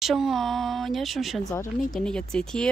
xong ờ, nhớ xong sườn gió trong này cho này giờ gì thì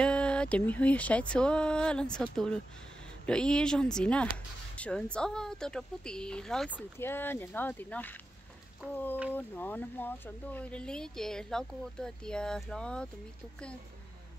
chỉ mi huy sai chúa lần sau tụ được đợi ý rong gì nè sườn gió tôi trong phút thì lâu sự thì nhà nó thì nó cô nó nó mò chuẩn tôi đi lý chị lo cô tôi thì à, lo tụi mi tụ cái.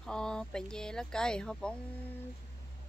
Họ bệnh về lá cây họ bóng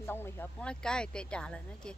đông này, họ bóng lá cây tệ trả lại nữa chị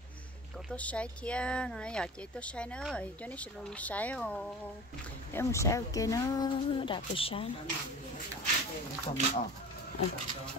có tôi sai kia nó giờ chị tôi sai nữa rồi cho nên sẽ luôn sai rồi nếu một sai ok nó đạt được sai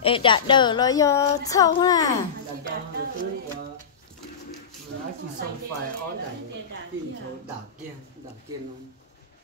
ê đã đỡ lo cho sâu nè.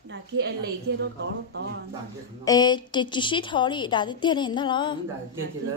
Đã kia anh lấy kia nó to nó to. Ê chị chỉ xí thò đi đã đi tiền này nó lo.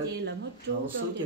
Kia là mất chú cho chị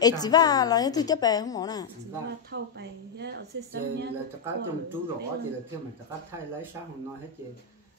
ê chỉ va lo như tôi chấp bé không mỏ nè. Và thâu bày ở xe sân nhá. là cho cá trong chú rõ thì là theo mà cho cá thay lấy sáng hôm nay hết chị.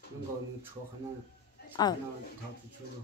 Nhưng còn những chỗ khả năng ờ. Nó thọ thì chú rồi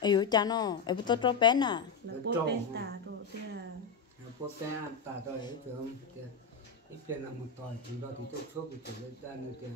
ê yo cha nó ê bút tôi bé nè. Là bố bé tà rồi kia nó có cái ta đó ấy không? Thì ít tiền là một tỏi chúng đó thì tôi số bị trở lên ra nữa thì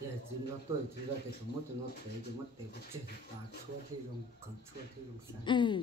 thì chỉ nó tôi chỉ là để chúng mất cho nó để cho mất để cái chuyện ta chua thì dùng cần chua thì dùng ừ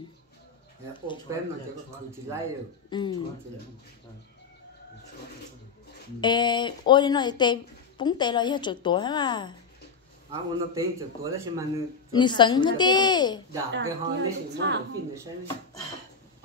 ô bé mà chỉ có chỉ lấy được. Ừ. Chỉ là ê ôi đi nói tê bún tê lo cho chụp tuổi mà. À muốn nó tiền chục tuổi đó xem mà nữ sấn hết đi dạ cái họ này thì nó phim để xem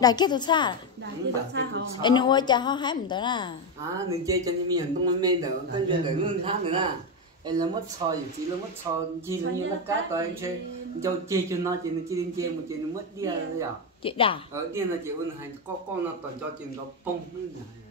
đại kia tôi xa kia nó xa không ê nó ôi cha họ hái mình tới nè. À đừng chơi cho những miền đông mê đỡ tân chuyện đỡ ngưng tháng nữa nè. Em là mất soi chỉ là mất soi chỉ là như là cá tỏi em chơi cho chơi cho nó chỉ là chỉ đến chơi một chỉ là mất đi à. rồi chị đã ở đi là chị ôn hành có con nó toàn cho chị nó bông nữa này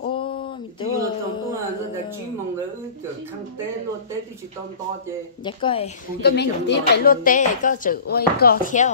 ô mình chứ tôi là trong tôi là là chỉ mong đỡ chờ khăn té luôn té thì chỉ to chơi dạ coi cái mình tí phải lột tê có chữ ôi có theo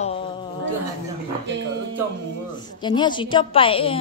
trong giờ này chỉ cho bài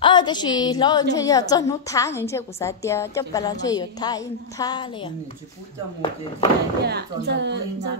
ờ thế thì lo chơi giờ cho nó thả những chơi của xã tia cho bài lo chơi giờ thả in thả liền. Chỉ trong chơi dạ giờ giờ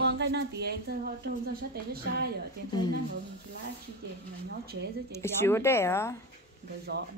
oan cái nào thì giờ họ trâu giờ sát tới sai rồi. Tiền tới năng rồi mình lá chi chị mà nó chế rồi chị xíu đấy á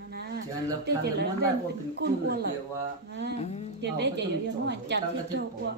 nó nè. Chỉ là Thế lập chị thành là món lên qua lại. à chị bé chị giờ nó mà chặt hết trâu qua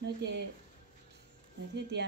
nó chị. Nó thế tiền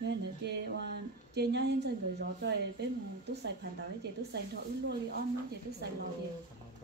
nên nó chị oan chị nhá hiện giờ rồi rõ rồi bé mà tú xài phản đối. Chị tú xài thôi luôn đi on nó chị tú xài lò đi.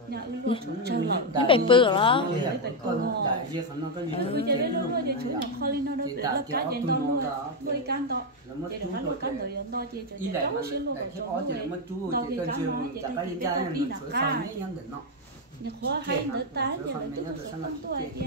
Nhà ư luôn chơi lò Cái bài bự đó. diện nó có nhiều bây giờ bé nó nó chị chú nó kho lên nó nó nó cá chị to. luôn đôi can to là chị đừng có rồi lôi can rồi to. Chị ý chị cháu xíu luôn rồi cái cho nó thì chú Tao thì cần cá nó cả thấy những cái cái tao đi nạc cá. nó. Nhưng khó hay nữa ta chị là tôi sống tuổi chị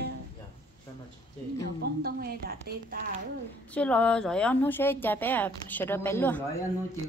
chứ lo rồi anh nó sẽ cha bé à sẽ được bé luôn. rồi anh nói chỉ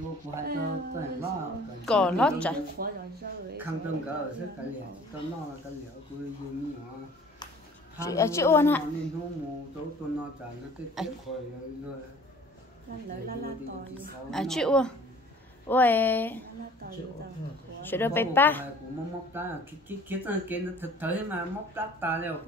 có lót chả. khăn trong cả ở rất cả liệu tôi nó là cái liệu của dương nhỏ. Chị- à, chị Ôn tỏi à chịu ôi ôi sẽ được bé ba.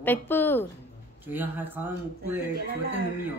bé bự chủ yếu hai con quê của tên nhiều.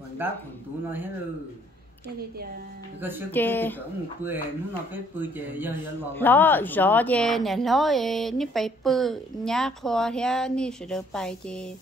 còn đắt còn tú nó hết rồi. Cái gì thì cái siêu cái cỡ một quê nó nó cái quê chè giờ giờ lò lo rõ về nè lo ní bé bự nhá kho thế ní sẽ được bài gì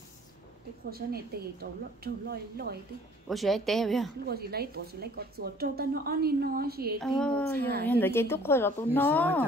cái khổ sao này tì tổ lọ trâu lòi lòi tí. Ôi sẽ té vậy lúc gì lấy tổ chỉ lấy có chuột trâu ta nó ăn đi nó chỉ ờ hiện tại chơi túc khôi là tụi nó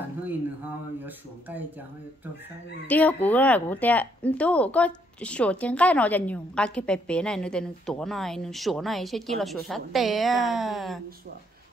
tiêu của là của té tu có sổ trên cái nó dành nhiều cái cái bé bé này nữa tên tổ này nữa sổ này sẽ chỉ là sổ sát té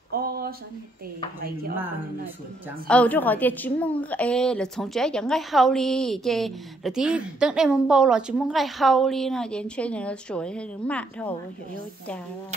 ô sao này tì lấy cái mà ốc này xuống trắng ờ cho gọi tiền chỉ mong ê là从这样个好哩，这了啲等你们包了，只mong cái好哩呢，人吹那个水，那个码头有有家啦。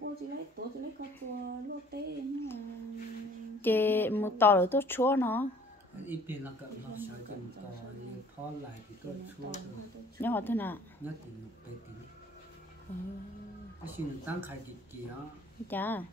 cô chỉ lấy tổ chỉ lấy có chùa lô tê nhưng mà Chị một tò là tốt chúa nó, ít tiền là cỡ nó sợ cần to thó lại thì tôi xuống rồi nhưng mà thế nào? nhớ tiền một bề tiền cái chuyện tăng khai kịch kì á Chả,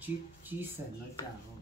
chí chí sen nó chả không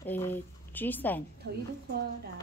thì chỉ sen thấy đúng không đã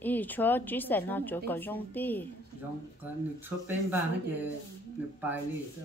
ý chúa chỉ sen nó chỗ có rong đi giống có nước chúa bên vàng hay gì nước bài đi chứ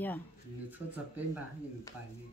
yeah. nước chúa giật bên vàng hay nước bài đi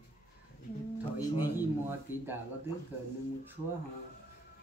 thôi này gì mua tí đào nó đứa cỡ nước chúa hả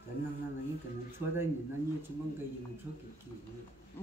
cái năng năng là những cái nó chúa đây nhìn nó như chúng mong cái gì nó chúa kiểu kiểu ừ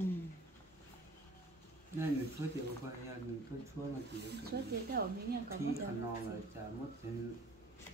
nên nó chúa thì có phải là nó chúa chúa là chỉ số tiền đâu mình nhận có khi một khả đồng năng là chả mất tiền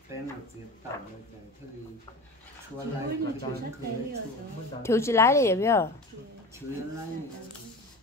bé là chỉ tạo là chả thế thì chúa lại có chúa cho sát cái tay chúa thiếu chỉ lái đi biết chúa lại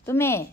tụi mẹ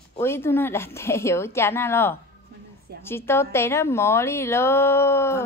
chỉ tao té nó mò đi lo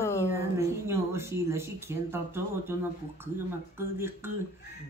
này nhiều gì là sĩ kiến tao chỗ cho nó cũng cứ mà cứ đi cứ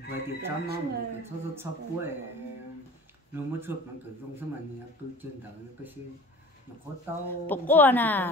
vậy thì cho nó một cái số số số bữa lúc mà chụp nó cứ dùng xong mà nhà cứ chân đầu nó cứ xí nó khó tao bốc qua nè.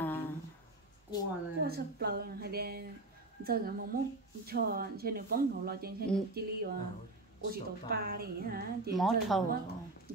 Qua này cô sắp lâu hay đe giờ ngày mùng một cho trên đường vắng hồ lo trên trên chỉ li à cô chỉ tổ ba đi hả? Chị mó thầu. mất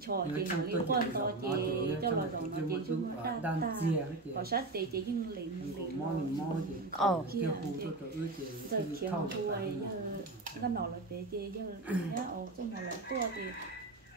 cho chị liên quan to chị? cho lo dòng nó chị chúng ta. ta có sát thì chị nhưng liền liền mò thì mò gì ờ. Kia chị giờ chiều thu ấy giờ cái nọ là bé chị giờ nhá. Ở trong nọ là tua thì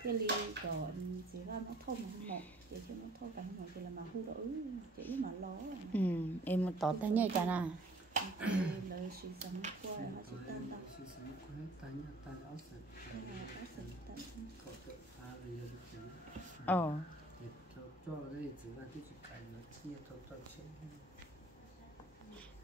cái li có chỉ là nó thâu mà một chị chứ nó thâu cả một chị là mà hú đỡ chị mà lo ừ em tỏ tay nhớ chả nè lời suy sống qua nó chỉ tan đâu Ờ.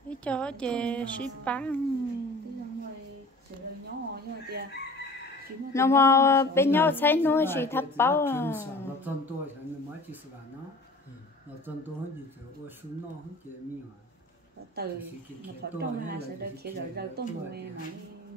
Chị sẽ cho chị ship bán.nó mà bên nhau thấy nuôi chỉ thấp bao à. Nó chân tôi hết gì ô xuống nó hết gì mi mà từ trong là sẽ được khi rồi rồi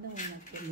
nó là cái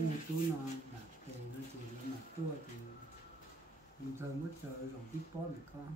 nó chỉ là mà tôi thì mình giờ mới chờ rồi biết bó được con.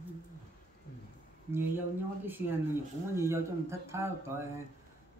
Nhiều dâu nhỏ cái xe này nhiều cũng có nhiều dâu trong thất thao tội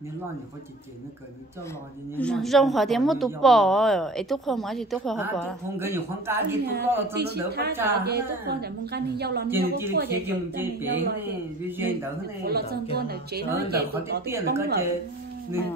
nhiều lo nhiều phải chỉ chỉ nó cần cho lo thì nhiều lo rong họ tiền một tụ bỏ ấy tụ không mà chỉ tụ không bỏ không cái nhiều khoáng cá gì tôi lo cho tí nó chỉ đỡ tha bắt cha. về tôi con để mong cái đi dâu lo chỉ nhiều có chỉ qua chỉ chỉ chỉ lo này vì duyên đỡ này lo chân tôi để chế nó ờ chế đỡ tôi có có tiền là có chế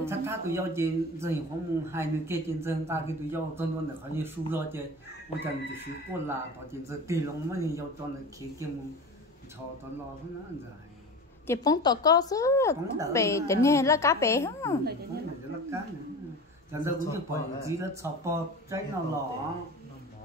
thắt thắt tụi dâu chế rồi không? Hai người kia trên dân ta cái tụi dâu chân luôn là có như su rồi chế tôi chẳng chỉ su cô là có trên giờ tiền lòng mới nhiều cho nó kia kia mình cho tao lo nó nữa rồi chị bông tỏ có chứ bể cho nên là cá bể hả? Không phải là cá nữa. Chẳng giờ cũng như bỏ gì đó chọc bỏ trái nào lỏ.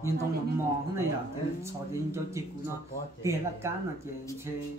Nhìn trong một mò thế này à? Thế cho đến cho chị của nó tiền là cá là chị chị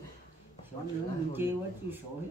cho nữa mình chơi quá chứ số hết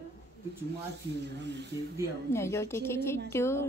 nhờ vô chị cái chứ chứ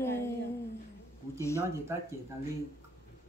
của chị nói gì ta chỉ là đi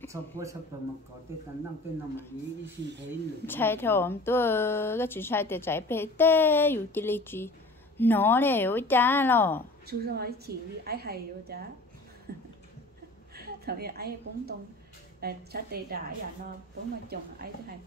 sau cuối sắp rồi mà có cái cắn năng cái nào mà ý xin thấy nữa chạy thôi tôi cái chuyện chạy để chạy bể tê dù chị lý chị nó này ôi cha lo chú rồi chỉ đi ai hay rồi chá. Thằng ai bóng tông. Là sát tê trả ai à nó bóng mà chồng ai thế hay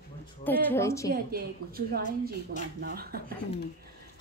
tê thế chị kia chị cũng chú rồi gì cũng ăn nó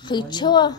khử chua.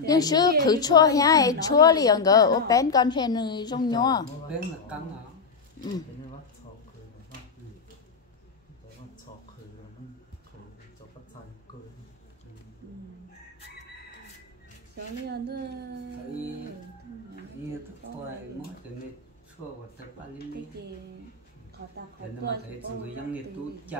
Nhưng chứ khử chua nhá chua liền cơ? Ô bén con trên này trong nhỏ à? ừ.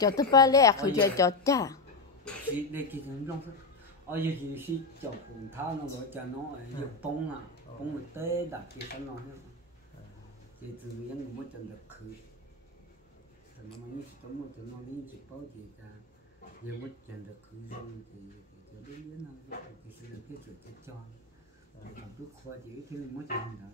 cho tôi ba lẹ khử cho cho cha ở giờ thì si chọc cùng thao nó gọi cho nó ở giờ bông à bông một tê đặt cái cái nó hết thì từ người dân mới chân được khử thì nó mới có một chân nó đi chỉ bao gì cả giờ mới chân được khử dân thì thì cho đến đến nó thì sẽ được cái sự chết cho làm cứ khoa chỉ thì mới chân đó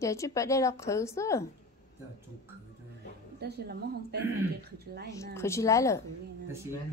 giờ chứ phải đây là khử chứ cho chung khử thôi đó là món không tên mà khử chỉ lái nè khử chỉ lái rồi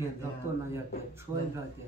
cái đó con nó giờ tiền chui rồi tiền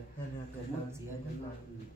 cái mất gì đó nó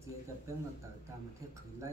chỉ bên nó tạo ra mà thế khử nó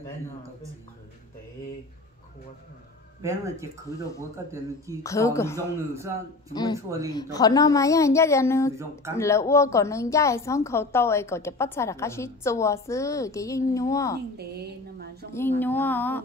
tạo gì để khuất bên là chỉ khử đồ của các tiền còn dùng nữa sao chúng mình xua liền họ nói mà nhà nhà nhà uo còn nữa nhà xong khẩu tàu ấy còn bắt sao là cái gì chùa sư chỉ yên nhua yên nhua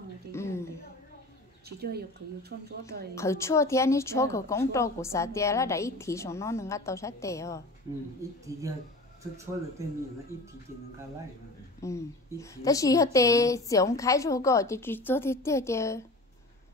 khởi chua thì anh ấy chua của công trâu của xã tiền là đấy ít thì xong nó nâng tàu sát tệ rồi. Ừ, ít thì giờ chua chua là tên gì là ít thì chỉ nâng cao lại rồi. Ừ. Thế chỉ họ tệ giống khai chua có chỉ chỉ chua thì tệ chứ.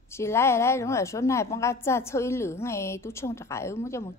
Chỉ lại lại đúng là số này bằng cái giá chơi lửa này tôi trông trái mới cho một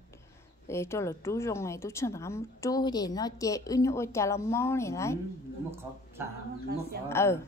để cho là chú rồng này tôi chẳng làm chú thì nó chê ưu nhu cha là mò này ừ, đấy. ừ, nó có xả nó có ừ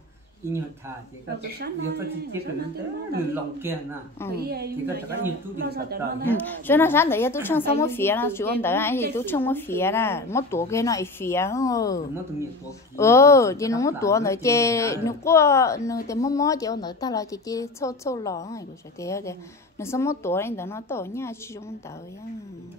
nó mà xả nó mà ừ chỉ có chỉ có chỉ chỉ kia chỉ có nó sáng tới tôi trong xong một phía nó chú ông anh thì tôi trong một phía là một tổ cái nó phía mất tuổi ờ chỉ nó một tổ nữa chứ nó có nó thì mất mất chứ ông tới ta là chỉ chỉ sâu sâu lọ này của sẽ thế thế nó xong một tổ tới nó tổ nha chứ chúng tới á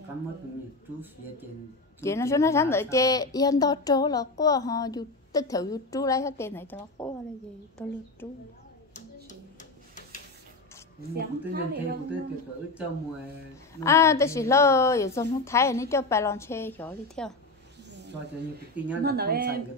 cả mất từng nhiều thứ phía trên chị nó cho nó sáng tới chứ yên đó trâu là quá ha thiểu dù chú lấy hết tiền này cho nó khó là gì tôi lưu chú. À tôi chỉ lo giờ xong không thấy nó cho bài lon xe cho đi theo. Cái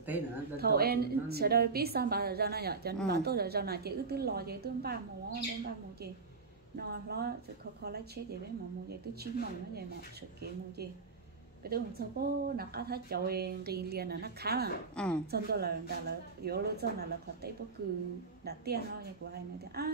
tên nữa thầu em sẽ đời biết sao bà ra này cho nên bà tôi là ra này chỉ ước tứ lo chỉ tứ ba mùa tứ ba mùa gì nó lo sẽ khó khó lấy chết gì đấy mà mùa gì tứ chín mùa nó vậy mà sự kiện mùa gì bây giờ mình xong bố nó có thấy chồi đi liền là nó khá là ừ. Xong tôi là đã là yếu luôn xong là là khó tế bố cứ đặt tiền nó như của ai này thì à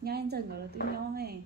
nhà anh dần rồi tôi nhỏ hay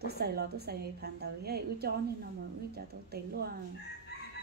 tôi xài lò tôi xài phản đầu ấy ư cho nên nó mà ư cho tôi tế luôn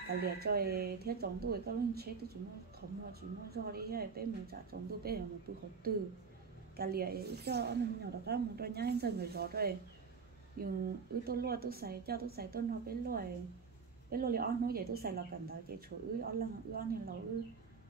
cả liệt cho thiết chống tuổi các luôn chết tôi chỉ mua không mua chỉ mua cho đi hay bé mình trả chống tuổi bé là một bữa khẩu từ. Cả liệt ư cho anh nhỏ đó các một đôi nhà anh dần người gió rồi dùng ư tôi luôn tôi xài cho tôi xài tôi nó bé loài bé lô li on nó vậy tôi xài là cần đó chị chủ ư on là ư on thì lâu ư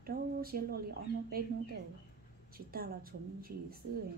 đâu xia lô li on nó bé nó để chỉ ta là mình chỉ xưa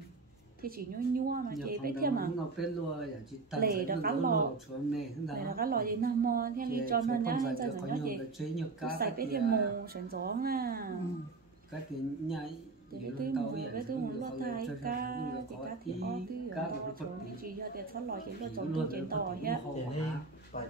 thì chỉ nhua nhua mà chị biết chưa mà? nó chỉ Lệ đó cá lò. này là cái lò gì nào mò theo đi cho nên nhá hay giờ nó chị. cá xài biết thêm mù sẵn gió à cái tiếng nhảy cái thứ mù cái thứ mù lót thay cá thì cá thì o cá ở thì chỗ chỉ cho để thoát lò chỉ cho trồng tôi trên tàu hết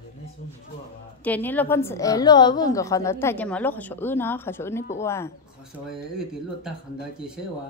để này này một lo phân sẽ lo vương cái con nó tay cho mà lo khó số nó khó số ní bộ à. Họ rồi cái tiếng lúa ta khẩn đó chỉ sẽ ว่า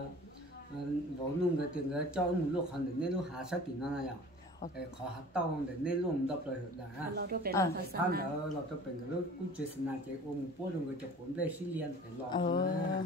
vào nung cái tiếng cái cho một khẩn để nên lúc hạ sát thì nó này à. Họ hạ tao để nên lúc đập rồi đó là hắn sang là là cho bên cái lúc cũng chỉ là này cái ôm bố trong cái chụp cuốn đây xí liên phải ờ.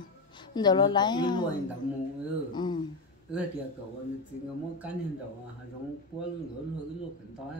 Giờ lo lấy đi luôn đậm mù ừ. Ừ. Thì cậu anh chỉ có mỗi cái hình đầu à giống bố lửa lửa lửa cái đó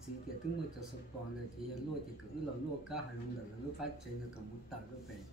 chỉ cái thứ mới cho sập bòn này chỉ lúa chỉ cứ lúa lúa cá hay lúa là lúa phát triển là cầm một tàu đó về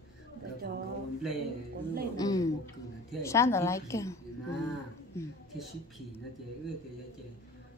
sáng giờ lấy kêu à cái ship nó chỉ cái thì cái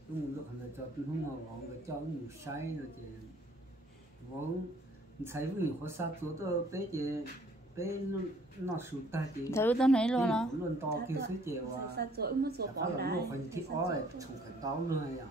lúc một lúc nó cho tôi không ngầu ngầu cho một sai nó chỉ vốn sai với họ sát chỗ tôi bé chỉ bé nó sụt ta chỉ thử tôi nãy luôn nó luôn to kia số chiều à sát chỗ mất số đã bỏ là đá nó thiết ó này chụp cái táo nơi à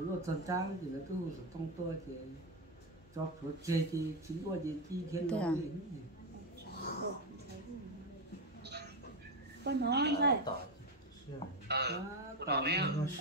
có lúc chân trang thì nó cứ hụt trong tôi thì cho số chơi thì chính qua thì chi thiên nó à? có nó thôi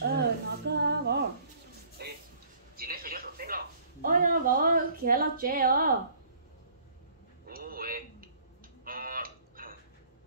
ờ nó tết rồi ôi nó bỏ khía là trẻ ờ ôi ờ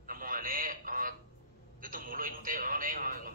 nằm ngoài nè ờ cứ tụi mua lôi nó tết ở nè ờ làm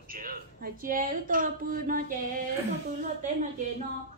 chuyện chế trẻ ư tôi bự nó chế nó bự nó té nó chế nó.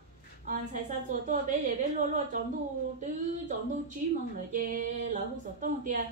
À sai sai chỗ tôi bé để bé lo lo chọn thu tứ, chọn thu chí mong nữa chế lão không sợ tông tiền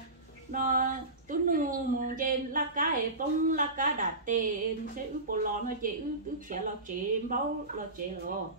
nó, tú nu mong chế lá cá ấy bông lá cá đã tê sẽ ư bộ lò nó chế ư ư khía lò chế bao lò chế rồi.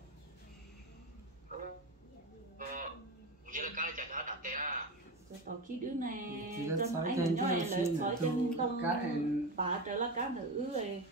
Ờ bây giờ cái chả cho cho tao khi đứa này cho sói anh trên nhỏ này trên là sói trên thu tông em bà trở là cá nữ rồi.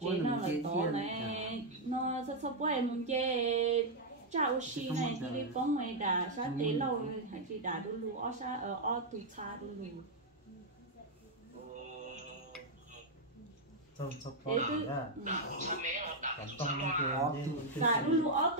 Chị nó là thiên. này nó sắp sắp quay mong chê. Chào xí này thì đi bóng mày đã sát tế lâu hay chỉ đã đu lù ở xa ở ở tụ xa đu lù trong trong thế con cứ ra ừ. cha mẹ nó đặt cảm tông như Ó,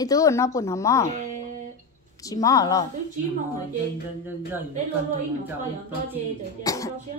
cái tu- đã chỉ mò lo.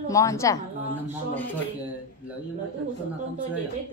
Lô Mòn chả?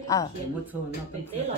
Ờ. là là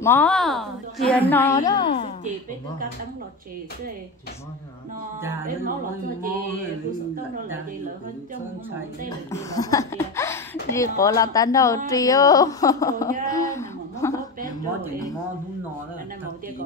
mò. chia nó đó. chị bé cứ cá trắng lọ thế chỉ nó Dạ, nó nó nó là không nó sai. tên là rồi chỉ mò không nó đó anh thật đó chị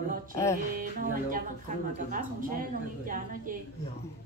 nó là cha mà khăn mà cả gác không sẽ nó như cha nó chị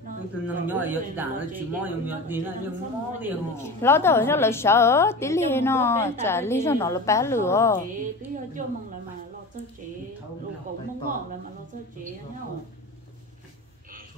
nó cái tôi nâng nhỏ ở đảng nó chỉ mò dùng nhỏ đi nó nhưng mò đi hồ lo đâu cho lời sợ? Tí li nó chả li cho nó là bé lửa? chị cứ cho mong là mà lọ cho chị lúc cũng mong ngon là mà lo cho chị nhau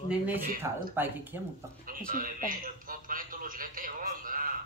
nên nên sẽ thở bài cái kiếm một tập. Không của ấy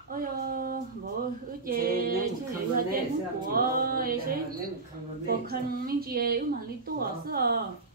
chứ nên không có bộ nên khăn mình chị ư mà đi tua sao sau này chuyện không nói cái vụ cỡ em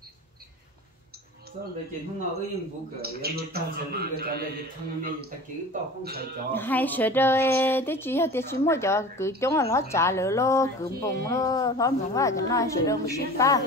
hai sợ đời tới chỉ hay tới chỉ mua cho. Cứ chống là nó trả lỡ lo. Cứ bùng lo nó bùng là cho nó sợ đâu mà ship ba.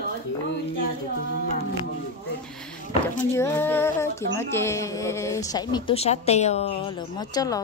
Chẳng như nhớ, thì nó chê sảy mi tu sát tèo lỡ mà cho lo,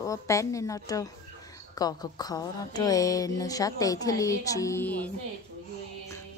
ô bén nên nó trâu. Cỏ khó khó nó trôi nó sát tè thì li chỉ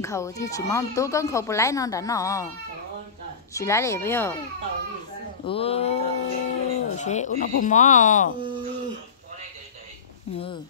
khẩu thì chỉ mong tu con khẩu bù lấy nó đã nọ chỉ lấy liền bây giờ ừ sẽ uống nó bù mò ừ.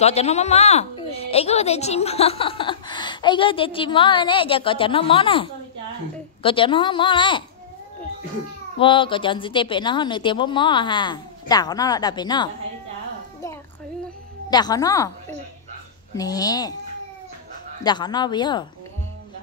Có cho nó mò mò ấy cứ để chim mò ấy cứ để chim mò này giờ có cho nó mò nè. Có cho nó mò này vô có cho gì bể nó nửa tiếng mò mò ha đảo nó là đảo bể nó. Đảo nó? Nè đảo nó bây giờ.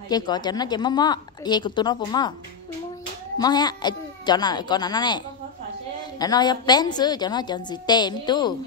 Cái có cho nó chơi mó mó vậy của tụi nó bù mó mó hả? Cho nó con nó nè. Nó nói bén xứ cho nó chọn gì tệ mi tu.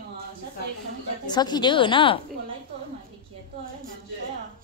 Sau khi đưa nó.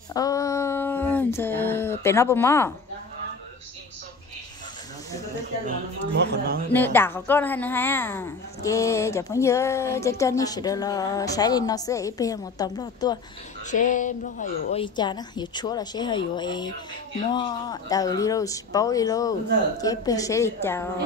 Ờ giờ bé nó bù mò nữ đảo có này nữa ha kê giờ phóng dưa cho cho như sự đó là sáng đi nó sẽ bây một tầm đó tua. Sẽ nó hay ở ôi cha nó hiểu chúa là sẽ hay ở ấy mua đào đi đâu bao đi đâu chế bên sẽ đi chào.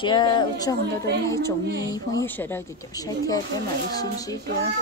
Sẽ trong đó đó này chúng mình phóng dưa sẽ đâu thì sẽ theo cái này xin xin kia